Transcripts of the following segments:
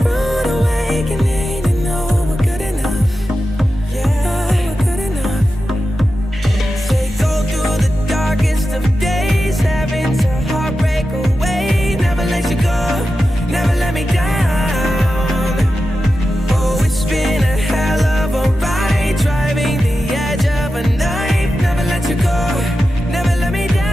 is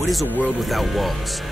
What is a world without walls?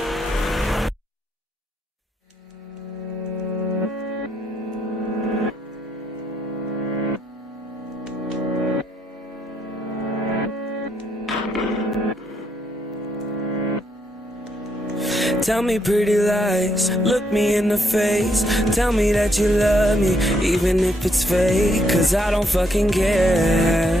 Tell me pretty lies, look me in the face. Tell me that you love me, even if it's fake. Cause I don't fucking care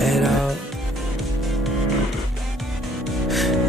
at all.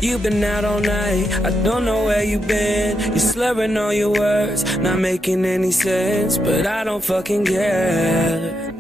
You've been out all night, I don't know where you've been. You're slurring all your words, not making any sense. But I don't fucking care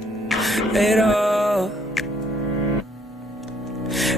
at all.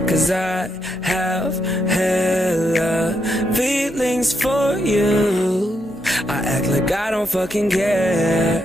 Cause I have hella feelings for you. I act like I don't fucking care.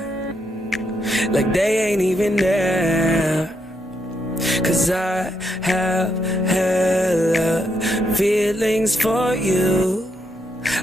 Like they ain't even there. Cause I have hella feelings for you.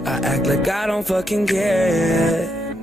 I act like I don't fucking care.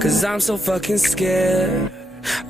Cause I'm so fucking scared.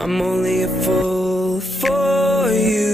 I'm only a fool for you.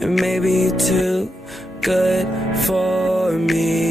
And maybe you're too good for me.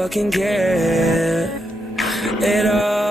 Fucking care at all.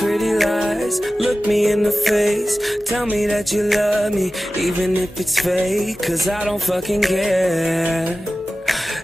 Pretty lies. Look me in the face. Tell me that you love me, even if it's fake. Cause I don't fucking care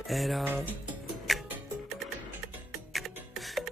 at all.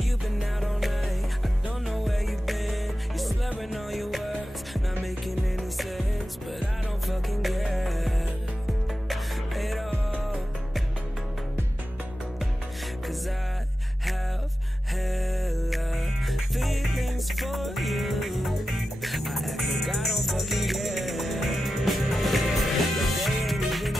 You've been out all night. I don't know where you've been. You're slurring all your words, not making any